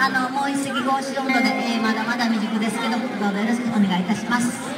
あのもう一席ご使用ので、えー、まだまだ未熟ですけどどうぞよろしくお願いいたします。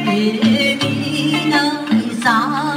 「ええ見ないさ」